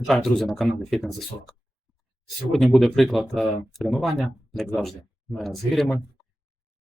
Вітаю, друзі, на каналі Fitness за 40. Сьогодні буде приклад е, тренування, як завжди, е, з гирями.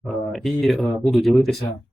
Е, І буду ділитися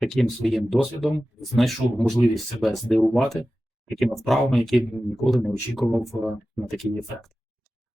таким своїм досвідом. Знайшов можливість себе здивувати такими вправами, які ніколи не очікував на такий ефект.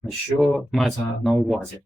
Що мається на увазі?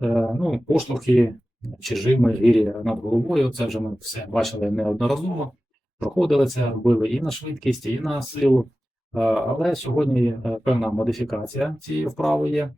Ну, поштовхи чи жими гирі над головою, це вже ми все бачили неодноразово. Проходили це, робили і на швидкість, і на силу. Е, Але сьогодні е, певна модифікація цієї вправи є,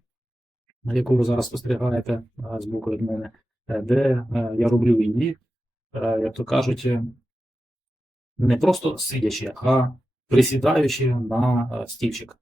яку ви зараз спостерігаєте е, збоку від мене, де я роблю її, як то кажуть, не просто сидячи, а присідаючи на стільчик.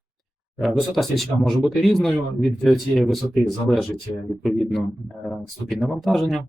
Висота стільчика може бути різною. Від цієї висоти залежить відповідно ступінь навантаження,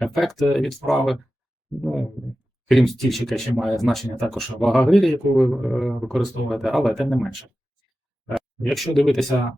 ефект від вправи. Ну, крім стільчика, ще має значення також вага гирі, яку ви е, використовуєте, але тим не менше. Е, Якщо дивитися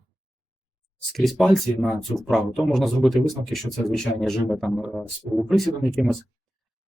скрізь пальці на цю вправу, то можна зробити висновки, що це звичайні жими там е, з полуприсідом якимось,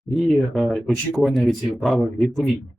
і очікування від цієї вправи відповідні.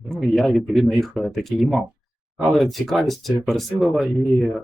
Ну і я відповідно їх такі і мав. Але цікавість пересилила і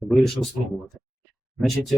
вирішив спробувати. Значить,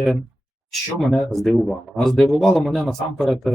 що мене здивувало? А здивувало мене насамперед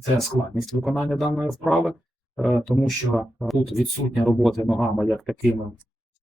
це складність виконання даної вправи, е, тому що е, тут відсутня роботи ногами як такими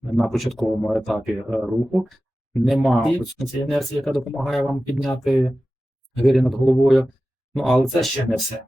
на початковому етапі е, руху. Нема цієї інерції, яка допомагає вам підняти гирі над головою. Ну, але це ще не все.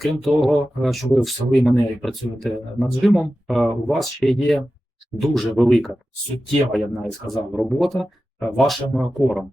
Крім того, що ви в силовій манері працюєте над жимом, у вас ще є дуже велика, суттєва, я б навіть сказав, робота вашим кором,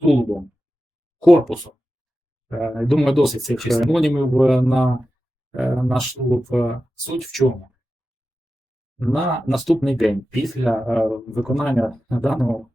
тулубом, корпусом. Е, Думаю, досить цих синонімів на е, наш тулуб. Е, Суть в чому? На наступний день після виконання даного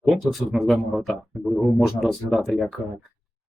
комплексу, називаємо його так, бо його можна розглядати як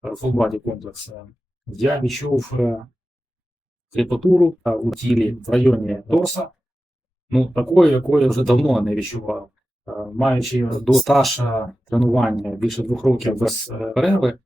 body комплекс, я відчув крепатуру е, у тілі в районі торса, ну, такої, якої я вже давно не відчував. Маючи до стаж тренування більше двох років без перерви,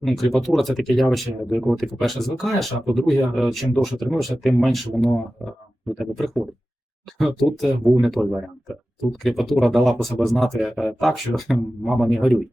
ну, крепатура це таке явище, до якого ти, по-перше, звикаєш, а по-друге, е, чим довше тренуєшся, тим менше воно е, до тебе приходить. Тут е, був не той варіант. Тут крепатура дала по себе знати так, що мама не горюй.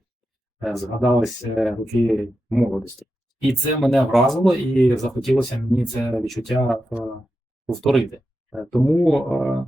Згадались роки молодості. І це мене вразило, і захотілося мені це відчуття повторити. Тому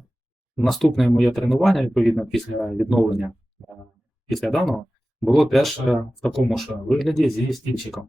наступне моє тренування, відповідно, після відновлення після даного, було теж в такому ж вигляді зі стільчиком.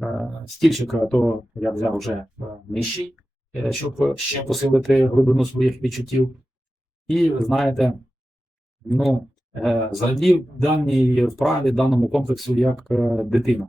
Е, Стільчика то я взяв вже е, нижчий, щоб ще посилити глибину своїх відчуттів. І знаєте, ну, зрадів даній вправі, даному комплексу як дитина.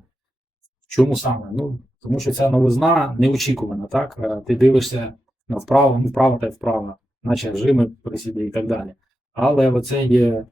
Чому саме? Ну, тому що ця новизна неочікувана, так? Ти дивишся на вправо, ну, вправо та й вправо, наче жими присіди і так далі. Але оце є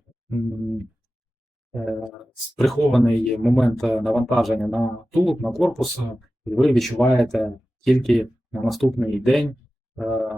прихований момент е, навантаження на тулуб, на корпус, е, і ви відчуваєте тільки на наступний день е,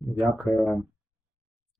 як е,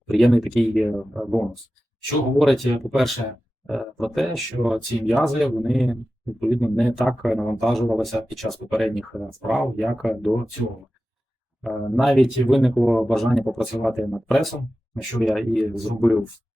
приємний такий е, бонус. Що говорить, е, по-перше, е, про те, що ці м'язи вони відповідно не так навантажувалися під час попередніх е, вправ, як е, до цього. Е, Навіть виникло бажання попрацювати над пресом, що я і зробив е,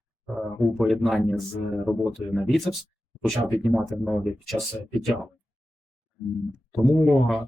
у поєднанні з роботою на біцепс, почав піднімати ноги під час е, підтягування. Тому е,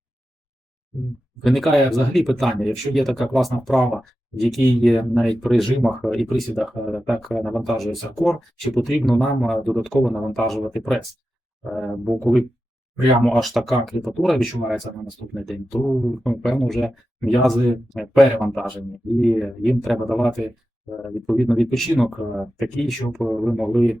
виникає взагалі питання, якщо є така класна вправа, в якій навіть при жимах е, і присідах е, так е, навантажується кор, чи потрібно нам е, додатково навантажувати прес? Е, Бо коли прямо аж така кріпатура відчувається на наступний день, то ну, певно вже м'язи е, перевантажені, і їм треба давати е, відповідно відпочинок е, такий, щоб ви могли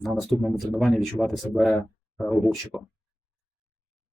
на наступному тренуванні відчувати себе е, огурчиком.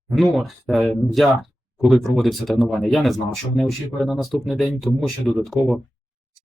Ну, е, я коли проводив це тренування, я не знав, що мене очікує на наступний день, тому що додатково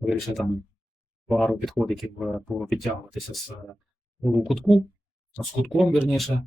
вирішив там пару підходиків е, підтягуватися з е, кутку, з кутком, вірніше,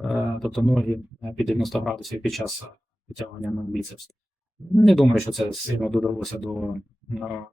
е, тобто ноги е, під 90 градусів під час е, підтягування на біцепс. Не думаю, що це сильно додалося до е,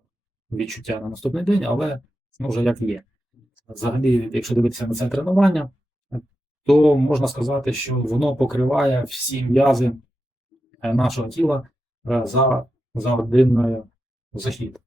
відчуття на наступний день, але ну, вже як є. Взагалі, якщо дивитися на це тренування, то можна сказати, що воно покриває всі м'язи е, нашого тіла е, за, за один е, захід.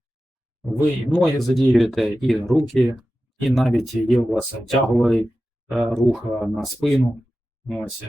Ви і ноги задіюєте, і руки, і навіть є у вас тяговий рух на спину. Ось,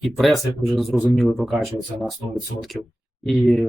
і прес, як ви вже зрозуміли, прокачується на 100%, і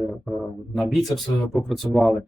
на біцепс попрацювали,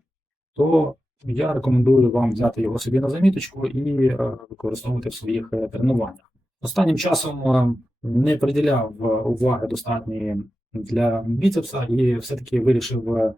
то я рекомендую вам взяти його собі на заміточку і е, використовувати в своїх е, тренуваннях. Останнім часом е, не приділяв уваги достатньої для біцепса і все-таки вирішив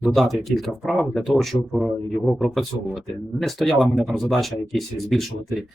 додати кілька вправ для того, щоб його пропрацьовувати. Не стояла мене там задача якісь збільшувати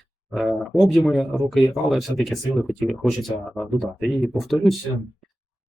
об'єми руки, але все-таки сили хочеться додати. І повторюся,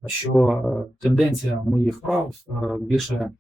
що тенденція моїх вправ більше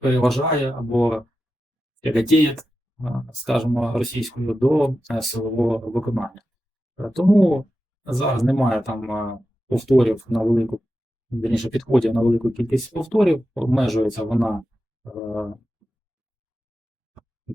переважає або тяготіє, е, скажімо, російською до е, силового виконання. Е, Тому зараз немає там повторів на велику, вірніше підходів на велику кількість повторів, обмежується вона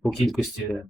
по кількості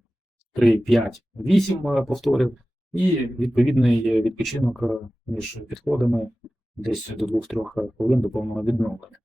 3, 5, 8 е, повторів, і відповідний відпочинок між підходами десь до 2-3 хвилин до повного відновлення.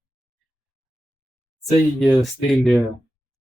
Цей стиль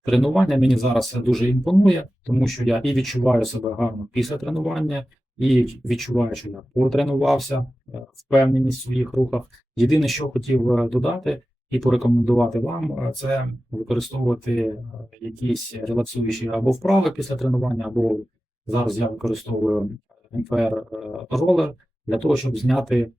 тренування мені зараз дуже імпонує, тому що я і відчуваю себе гарно після тренування, і відчуваю, що я потренувався, е, впевненість в своїх рухах. Єдине, що хотів е, додати і порекомендувати вам, е, це використовувати якісь релаксуючі або вправи після тренування, або зараз я використовую МФР ролер для того, щоб зняти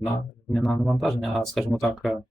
на, не на навантаження, а скажімо так,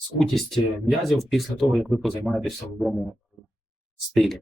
скутість м'язів після того, як ви позаймаєтеся в новому стилі.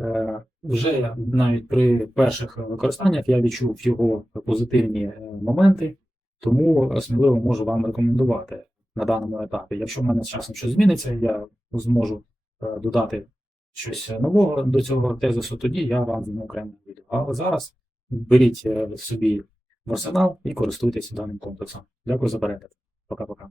Е, Вже навіть при перших використаннях я відчув його позитивні е, моменти, тому сміливо можу вам рекомендувати на даному етапі. Якщо в мене з часом щось зміниться, я зможу е, додати щось нового до цього тезису, тоді я вам зніму окреме відео. Але зараз беріть собі в арсенал і користуйтесь даним комплексом. Дякую за перегляд. Пока-пока.